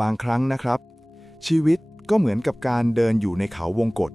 บางครั้งนะครับ ชีวิตก็เหมือนกับการเดินอยู่ในเขาวงกฏ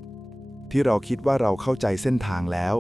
ที่เราคิดว่าเราเข้าใจเส้นทางแล้ว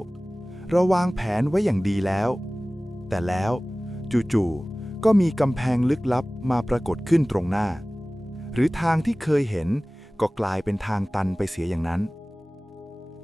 เราวางแผนไว้อย่างดีแล้ว แต่แล้วจู่ๆก็มีกำแพงลึกลับมาปรากฏขึ้นตรงหน้า หรือทางที่เคยเห็นก็กลายเป็นทางตันไปเสียอย่างนั้น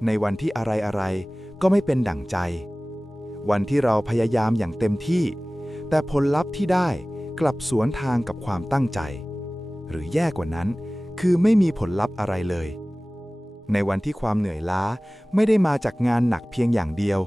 ในวันที่อะไรๆก็ไม่เป็นดั่งใจ วันที่เราพยายามอย่างเต็มที่ แต่ผลลัพธ์ที่ได้กลับสวนทางกับความตั้งใจ หรือแย่กว่านั้น คือไม่มีผลลัพธ์อะไรเลย ในวันที่ความเหนื่อยล้าไม่ได้มาจากงานหนักเพียงอย่างเดียว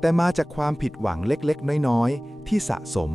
แต่มาจากความผิดหวังเล็กๆ น้อยๆ ที่สะสม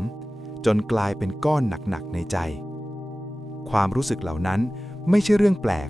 จนกลายเป็นก้อนหนักๆ ในใจ ความรู้สึกเหล่านั้นไม่ใช่เรื่องแปลก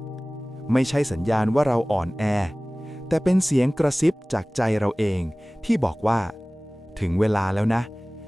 ไม่ใช่สัญญาณว่าเราอ่อนแอ แต่เป็นเสียงกระซิบจากใจเราเองที่บอกว่า ถึงเวลาแล้วนะ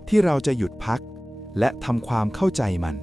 ที่เราจะหยุดพัก และทำความเข้าใจมัน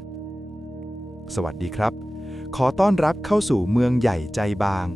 สวัสดีครับ ขอต้อนรับเข้าสู่เมืองใหญ่ใจบาง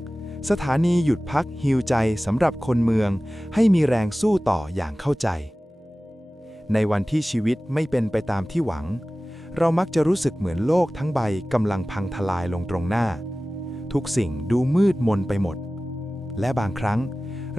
สถานีหยุดพักฮิวใจสำหรับคนเมือง ให้มีแรงสู้ต่ออย่างเข้าใจ ในวันที่ชีวิตไม่เป็นไปตามที่หวัง เรามักจะรู้สึกเหมือนโลกทั้งใบกำลังพังทลายลงตรงหน้า ทุกสิ่งดูมืดมนไปหมด และบางครั้ง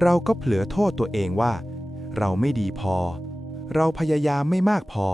เราก็เผลอโทษตัวเองว่า เราไม่ดีพอ เราพยายามไม่มากพอ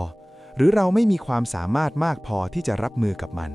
หรือเราไม่มีความสามารถมากพอที่จะรับมือกับมัน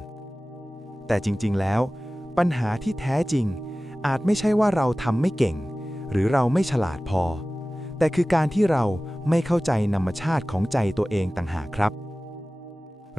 แต่จริงๆแล้ว ปัญหาที่แท้จริง อาจไม่ใช่ว่าเราทำไม่เก่ง หรือเราไม่ฉลาดพอ แต่คือการที่เราไม่เข้าใจธรรมชาติของใจตัวเองต่างหากครับ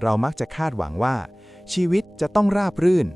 เรามักจะคาดหวังว่า ชีวิตจะต้องราบรื่น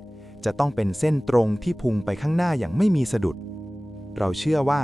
จะต้องเป็นเส้นตรงที่พุ่งไปข้างหน้าอย่างไม่มีสะดุด เราเชื่อว่า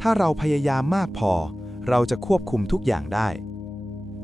ถ้าเราพยายามมากพอ เราจะควบคุมทุกอย่างได้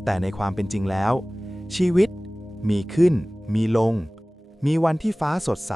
แต่ในความเป็นจริงแล้ว ชีวิตมีขึ้น มีลง มีวันที่ฟ้าสดใส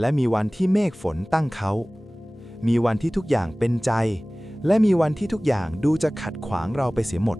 และมีวันที่เมฆฝนตั้งเขา มีวันที่ทุกอย่างเป็นใจ และมีวันที่ทุกอย่างดูจะขัดขวางเราไปเสียหมด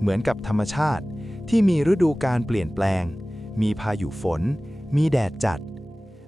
เหมือนกับธรรมชาติที่มีฤดูการเปลี่ยนแปลง มีพายุฝน มีแดดจัด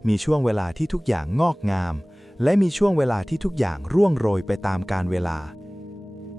มีช่วงเวลาที่ทุกอย่างงอกงาม และมีช่วงเวลาที่ทุกอย่างร่วงโรยไปตามกาลเวลา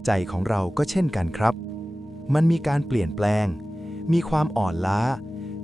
ใจของเราก็เช่นกันครับ มันมีการเปลี่ยนแปลง มีความอ่อนล้า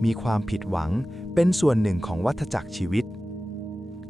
มีความผิดหวัง เป็นส่วนหนึ่งของวัฏจักรชีวิต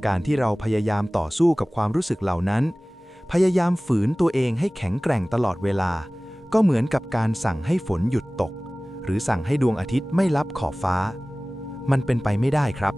การที่เราพยายามต่อสู้กับความรู้สึกเหล่านั้น พยายามฝืนตัวเองให้แข็งแกร่งตลอดเวลา ก็เหมือนกับการสั่งให้ฝนหยุดตก หรือสั่งให้ดวงอาทิตย์ไม่ลับขอบฟ้า มันเป็นไปไม่ได้ครับ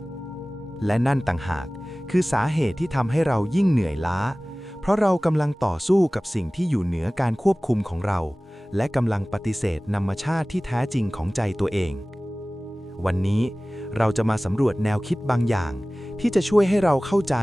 และนั่นต่างหากคือสาเหตุที่ทำให้เรายิ่งเหนื่อยล้า เพราะเรากำลังต่อสู้กับสิ่งที่อยู่เหนือการควบคุมของเรา และกำลังปฏิเสธธรรมชาติที่แท้จริงของใจตัวเอง วันนี้เราจะมาสำรวจแนวคิดบางอย่าง ที่จะช่วยให้เราเข้าใจ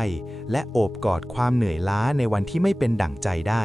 และโอบกอดความเหนื่อยล้าในวันที่ไม่เป็นดั่งใจได้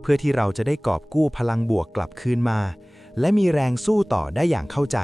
เพื่อที่เราจะได้กอบกู้พลังบวกกลับคืนมา และมีแรงสู้ต่อได้อย่างเข้าใจ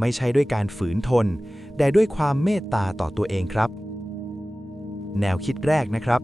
ไม่ใช่ด้วยการฝืนทน แต่ด้วยความเมตตาต่อตัวเองครับ แนวคิดแรกนะครับ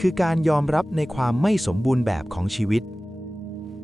คือการยอมรับในความไม่สมบูรณ์แบบของชีวิต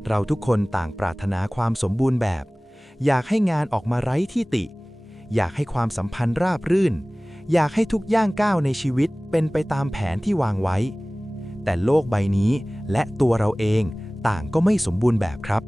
เราทุกคนต่างปรารถนาความสมบูรณ์แบบ อยากให้งานออกมาไร้ที่ติ อยากให้ความสัมพันธ์ราบรื่น อยากให้ทุกย่างก้าวในชีวิตเป็นไปตามแผนที่วางไว้ แต่โลกใบนี้และตัวเราเองต่างก็ไม่สมบูรณ์แบบครับ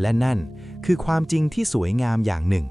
และนั่นคือความจริงที่สวยงามอย่างหนึ่ง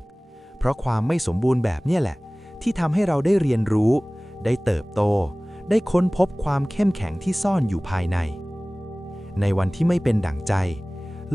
เพราะความไม่สมบูรณ์แบบเนี่ยแหละ ที่ทำให้เราได้เรียนรู้ ได้เติบโต ได้ค้นพบความเข้มแข็งที่ซ่อนอยู่ภายใน ในวันที่ไม่เป็นดั่งใจ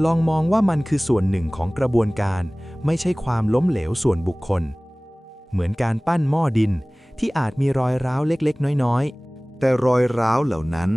ลองมองว่ามันคือส่วนหนึ่งของกระบวนการ ไม่ใช่ความล้มเหลวส่วนบุคคล เหมือนการปั้นหม้อดินที่อาจมีรอยร้าวเล็กๆ น้อยๆ แต่รอยร้าวเหล่านั้น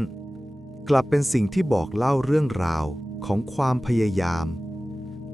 กลับเป็นสิ่งที่บอกเล่าเรื่องราวของความพยายาม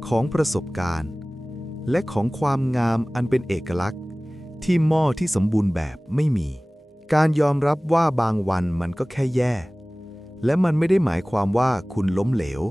ของประสบการณ์ และของความงามอันเป็นเอกลักษณ์ ที่หม้อที่สมบูรณ์แบบไม่มี การยอมรับว่าบางวันมันก็แค่แย่ และมันไม่ได้หมายความว่าคุณล้มเหลว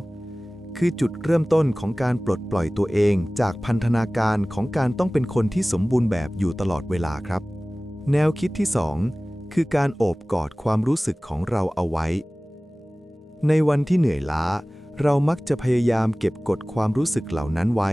คือจุดเริ่มต้นของการปลดปล่อยตัวเอง จากพันธนาการของการต้องเป็นคนที่สมบูรณ์แบบอยู่ตลอดเวลาครับ แนวคิดที่สองคือการโอบกอดความรู้สึกของเราเอาไว้ ในวันที่เหนื่อยล้า เรามักจะพยายามเก็บกดความรู้สึกเหล่านั้นไว้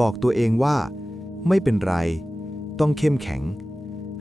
บอกตัวเองว่า ไม่เป็นไร ต้องเข้มแข็ง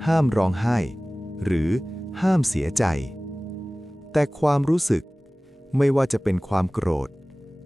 ห้ามร้องไห้ หรือห้ามเสียใจ แต่ความรู้สึก ไม่ว่าจะเป็นความโกรธ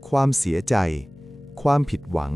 ความเสียใจ ความผิดหวัง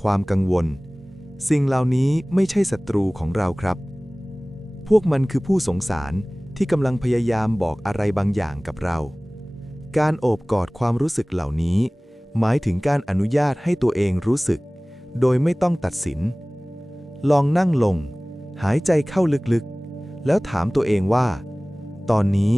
ความกังวล สิ่งเหล่านี้ไม่ใช่ศัตรูของเราครับ พวกมันคือผู้สงสารที่กำลังพยายามบอกอะไรบางอย่างกับเรา การโอบกอดความรู้สึกเหล่านี้ หมายถึงการอนุญาตให้ตัวเองรู้สึก โดยไม่ต้องตัดสิน ลองนั่งลง หายใจเข้าลึกๆ แล้วถามตัวเองว่า ตอนนี้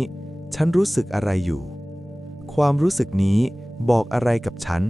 ฉันรู้สึกอะไรอยู่ ความรู้สึกนี้บอกอะไรกับฉัน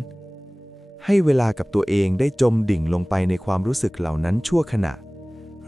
ให้เวลากับตัวเองได้จมดิ่งลงไปในความรู้สึกเหล่านั้นชั่วขณะ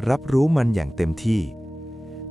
รับรู้มันอย่างเต็มที่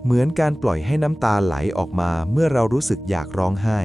เหมือนการปล่อยให้น้ำตาไหลออกมาเมื่อเรารู้สึกอยากร้องไห้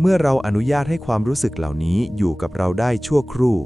เมื่อเราอนุญาตให้ความรู้สึกเหล่านี้อยู่กับเราได้ชั่วครู่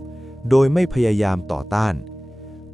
โดยไม่พยายามต่อต้าน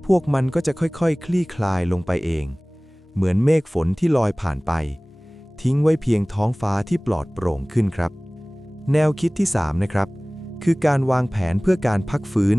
พวกมันก็จะค่อยๆคคลี่คลายลงไปเอง เหมือนเมฆฝนที่ลอยผ่านไป ทิ้งไว้เพียงท้องฟ้าที่ปลอดโปร่งขึ้นครับ แนวคิดที่ 3 นะครับ คือการวางแผนเพื่อการพักฟื้น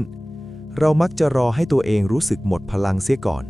เรามักจะรอให้ตัวเองรู้สึกหมดพลังเสียก่อน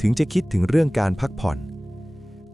ถึงจะคิดถึงเรื่องการพักผ่อน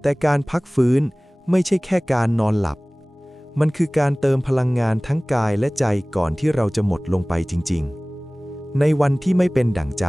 แต่การพักฟื้นไม่ใช่แค่การนอนหลับ มันคือการเติมพลังงานทั้งกายและใจก่อนที่เราจะหมดลงไปจริง ๆ ในวันที่ไม่เป็นดั่งใจ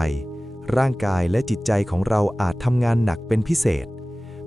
ร่างกายและจิตใจของเราอาจทำงานหนักเป็นพิเศษ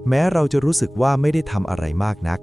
แม้เราจะรู้สึกว่าไม่ได้ทำอะไรมากนัก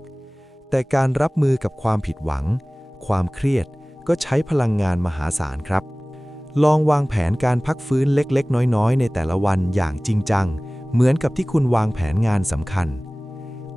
แต่การรับมือกับความผิดหวัง ความเครียดก็ใช้พลังงานมหาศาลครับ ลองวางแผนการพักฟื้นเล็กๆ น้อยๆ ในแต่ละวันอย่างจริงจัง เหมือนกับที่คุณวางแผนงานสำคัญ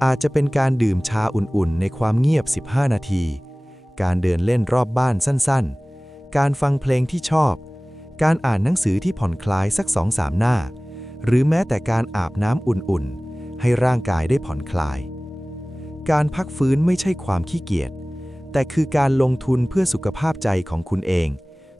อาจจะเป็นการดื่มชาอุ่นๆ ในความเงียบ 15 นาที การเดินเล่นรอบบ้านสั้นๆ การฟังเพลงที่ชอบ การอ่านหนังสือที่ผ่อนคลายสัก2-3หน้า หรือแม้แต่การอาบน้ำอุ่นๆ ให้ร่างกายได้ผ่อนคลาย การพักฟื้นไม่ใช่ความขี้เกียจ แต่คือการลงทุนเพื่อสุขภาพใจของคุณเอง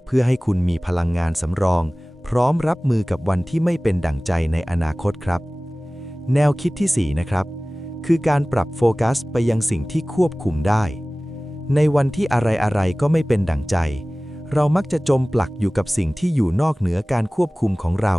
เพื่อให้คุณมีพลังงานสำรอง พร้อมรับมือกับวันที่ไม่เป็นดั่งใจในอนาคตครับ แนวคิดที่ 4 นะครับ คือการปรับโฟกัสไปยังสิ่งที่ควบคุมได้ ในวันที่อะไรๆก็ไม่เป็นดั่งใจ เรามักจะจมปลักอยู่กับสิ่งที่อยู่นอกเหนือการควบคุมของเรา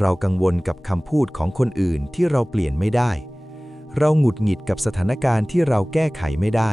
เรากังวลกับคำพูดของคนอื่นที่เราเปลี่ยนไม่ได้ เราหงุดหงิดกับสถานการณ์ที่เราแก้ไขไม่ได้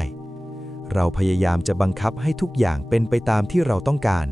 เราพยายามจะบังคับให้ทุกอย่างเป็นไปตามที่เราต้องการ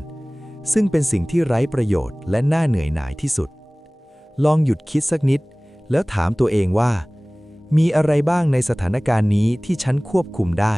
ซึ่งเป็นสิ่งที่ไร้ประโยชน์และน่าเหนื่อยหน่ายที่สุด ลองหยุดคิดสักนิด แล้วถามตัวเองว่า มีอะไรบ้างในสถานการณ์นี้ที่ฉันควบคุมได้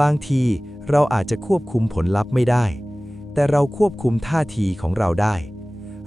บางทีเราอาจจะควบคุมผลลัพธ์ไม่ได้ แต่เราควบคุมท่าทีของเราได้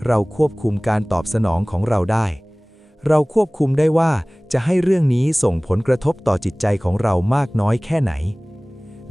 เราควบคุมการตอบสนองของเราได้ เราควบคุมได้ว่าจะให้เรื่องนี้ส่งผลกระทบต่อจิตใจของเรามากน้อยแค่ไหน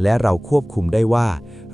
และเราควบคุมได้ว่า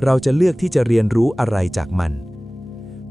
เราจะเลือกที่จะเรียนรู้อะไรจากมัน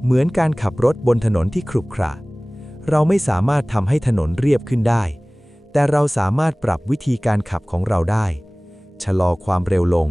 เหมือนการขับรถบนถนนที่ขรุขระ เราไม่สามารถทำให้ถนนเรียบขึ้นได้ แต่เราสามารถปรับวิธีการขับของเราได้ ชะลอความเร็วลง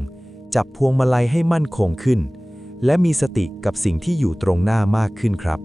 จับพวงมาลัยให้มั่นคงขึ้นและมีสติกับสิ่งที่อยู่ตรงหน้ามากขึ้นครับ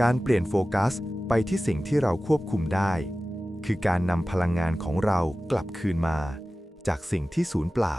การเปลี่ยนโฟกัสไปที่สิ่งที่เราควบคุมได้ คือการนำพลังงานของเรากลับคืนมา จากสิ่งที่สูญเปล่า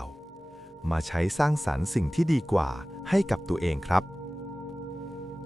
มาใช้สร้างสรรค์สิ่งที่ดีกว่าให้กับตัวเองครับ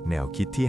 แนวคิดที่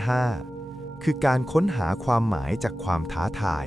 5 คือการค้นหาความหมายจากความท้าทาย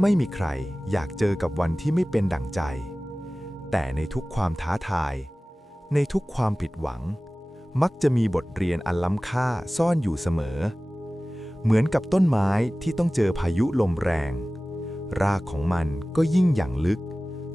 ไม่มีใครอยากเจอกับวันที่ไม่เป็นดั่งใจ แต่ในทุกความท้าทาย ในทุกความผิดหวัง มักจะมีบทเรียนอันล้ำค่าซ่อนอยู่เสมอ เหมือนกับต้นไม้ที่ต้องเจอพายุลมแรง รากของมันก็ยิ่งหยั่งลึก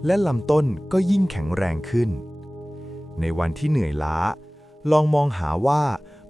และลำต้นก็ยิ่งแข็งแรงขึ้น ในวันที่เหนื่อยล้า ลองมองหาว่า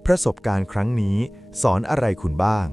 ประสบการณ์ครั้งนี้สอนอะไรคุณบ้าง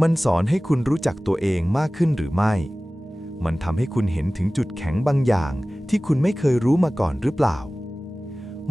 มันสอนให้คุณรู้จักตัวเองมากขึ้นหรือไม่ มันทำให้คุณเห็นถึงจุดแข็งบางอย่างที่คุณไม่เคยรู้มาก่อนหรือเปล่า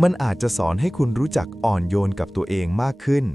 มันอาจจะสอนให้คุณรู้จักอ่อนโยนกับตัวเองมากขึ้น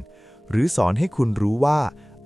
หรือสอนให้คุณรู้ว่า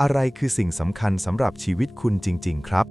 อะไรคือสิ่งสำคัญสำหรับชีวิตคุณจริง ๆ ครับ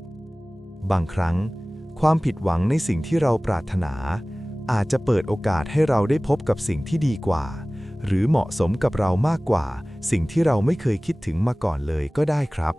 บางครั้ง ความผิดหวังในสิ่งที่เราปรารถนา อาจจะเปิดโอกาสให้เราได้พบกับสิ่งที่ดีกว่า หรือเหมาะสมกับเรามากกว่า สิ่งที่เราไม่เคยคิดถึงมาก่อนเลยก็ได้ครับ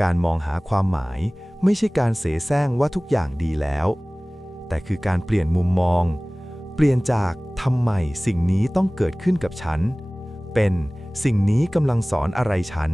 การมองหาความหมายไม่ใช่การเสแสร้งว่าทุกอย่างดีแล้ว แต่คือการเปลี่ยนมุมมอง เปลี่ยนจากทำไมสิ่งนี้ต้องเกิดขึ้นกับฉัน เป็น สิ่งนี้กำลังสอนอะไรฉัน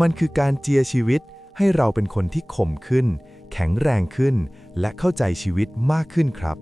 มันคือการเจียชีวิตให้เราเป็นคนที่ข่มขึ้น แข็งแรงขึ้น และเข้าใจชีวิตมากขึ้นครับ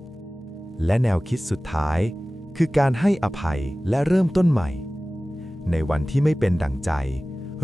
และแนวคิดสุดท้าย คือการให้อภัยและเริ่มต้นใหม่ ในวันที่ไม่เป็นดั่งใจ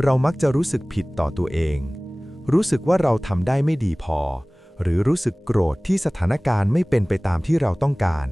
เรามักจะรู้สึกผิดต่อตัวเอง รู้สึกว่าเราทำได้ไม่ดีพอ หรือรู้สึกโกรธที่สถานการณ์ไม่เป็นไปตามที่เราต้องการ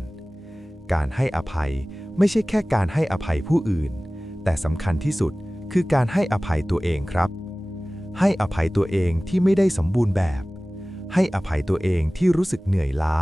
การให้อภัยไม่ใช่แค่การให้อภัยผู้อื่น แต่สำคัญที่สุดคือการให้อภัยตัวเองครับ ให้อภัยตัวเองที่ไม่ได้สมบูรณ์แบบ ให้อภัยตัวเองที่รู้สึกเหนื่อยล้า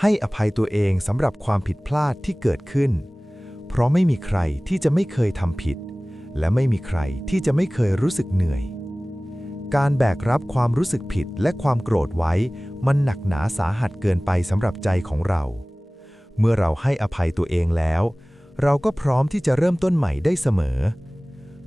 ให้อภัยตัวเองสำหรับความผิดพลาดที่เกิดขึ้น เพราะไม่มีใครที่จะไม่เคยทำผิด และไม่มีใครที่จะไม่เคยรู้สึกเหนื่อย การแบกรับความรู้สึกผิดและความโกรธไว้ มันหนักหนาสาหัสเกินไปสำหรับใจของเรา เมื่อเราให้อภัยตัวเองแล้ว เราก็พร้อมที่จะเริ่มต้นใหม่ได้เสมอ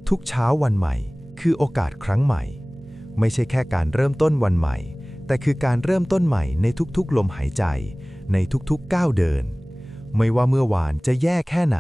ทุกเช้าวันใหม่ คือโอกาสครั้งใหม่ ไม่ใช่แค่การเริ่มต้นวันใหม่ แต่คือการเริ่มต้นใหม่ในทุกๆ ลมหายใจ ในทุกๆก้าวเดิน ไม่ว่าเมื่อวานจะแย่แค่ไหน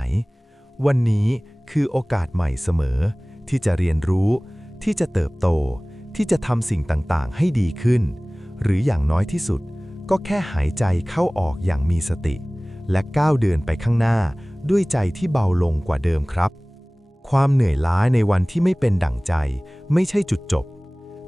วันนี้คือโอกาสใหม่เสมอ ที่จะเรียนรู้ ที่จะเติบโต ที่จะทำสิ่งต่างๆ ให้ดีขึ้น หรืออย่างน้อยที่สุด ก็แค่หายใจเข้าออกอย่างมีสติ และก้าวเดินไปข้างหน้า ด้วยใจที่เบาลงกว่าเดิมครับ ความเหนื่อยล้าในวันที่ไม่เป็นดั่งใจ ไม่ใช่จุดจบ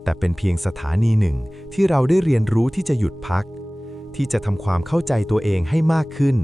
แต่เป็นเพียงสถานีหนึ่งที่เราได้เรียนรู้ที่จะหยุดพัก ที่จะทำความเข้าใจตัวเองให้มากขึ้น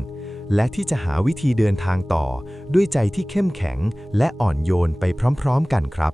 และที่จะหาวิธีเดินทางต่อ ด้วยใจที่เข้มแข็งและอ่อนโยนไปพร้อมๆกันครับ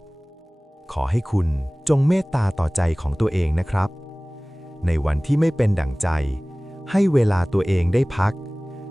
ขอให้คุณจงเมตตาต่อใจของตัวเองนะครับ ในวันที่ไม่เป็นดั่งใจ ให้เวลาตัวเองได้พัก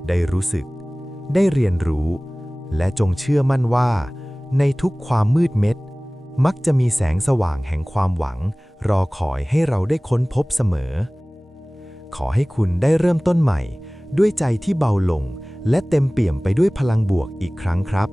ได้รู้สึก ได้เรียนรู้ และจงเชื่อมั่นว่า ในทุกความมืดเม็ดมักจะมีแสงสว่างแห่งความหวัง รอคอยให้เราได้ค้นพบเสมอ ขอให้คุณได้เริ่มต้นใหม่ ด้วยใจที่เบาลง และเต็มเปี่ยมไปด้วยพลังบวกอีกครั้งครับ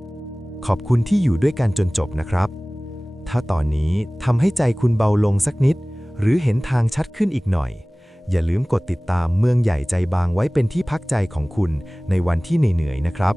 ขอบคุณที่อยู่ด้วยกันจนจบนะครับ ถ้าตอนนี้ทำให้ใจคุณเบาลงสักนิด หรือเห็นทางชัดขึ้นอีกหน่อย อย่าลืมกดติดตามเมืองใหญ่ใจบางไว้เป็นที่พักใจของคุณในวันที่เหนื่อยๆนะครับ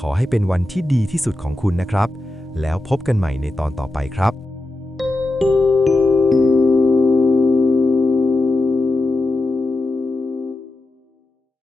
ขอให้เป็นวันที่ดีที่สุดของคุณนะครับ แล้วพบกันใหม่ในตอนต่อไปครับ